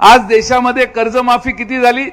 आज देशामध्ये कर्जमाफी किती झाली?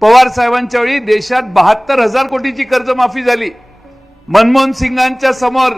पवार साहेबांच्या वेळी देशात बहात्तर हजार कोटीची कर्जमाफी झाली. मनमोहन सिंगांच्या समोर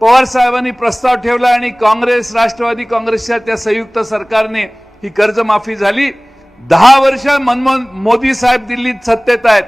पवार साहेबांनी प्रस्ताव ठेवला आणि काँग्रेस राष्ट्रवादी काँग्रेसच्या त्या संयुक्त सरकारने ही कर्जमाफी झाली. दहा वर्ष मनमोहन मोदी साहेब दिल्लीत सत्तेत आहेत.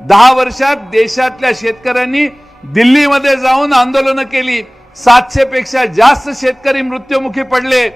दहा वर्षात देशातल्या शेतकऱ्यांनी दिल्लीमध्ये जाऊन आंदोलनं केली. सातशे पेक्षा जास्त शेतकरी मृत्युमुखी पडले.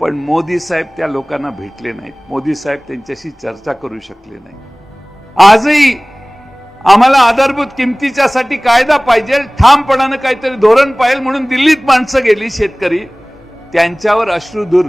पण मोदी साहेब त्या लोकांना भेटले नाहीत. मोदी साहेब त्यांच्याशी चर्चा करू शकले नाही आजही आम्हाला आधारभूत किमतीच्यासाठी कायदा पाहिजे ठामपणानं काहीतरी धोरण पाहिजे म्हणून दिल्लीत माणसं गेली शेतकरी. त्यांच्यावर अश्रुधूर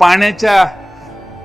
पाण्याच्या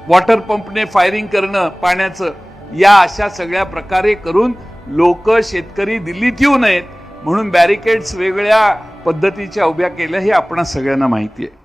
वॉटर पंपने फायरिंग करणं पाण्याचं या अशा सगळ्या प्रकारे करून लोक शेतकरी दिल्लीत येऊ नयेत म्हणून बॅरिकेड्स वेगळ्या पद्धतीच्या उभ्या केल्या हे आपणा सगळ्यांना माहिती आहे.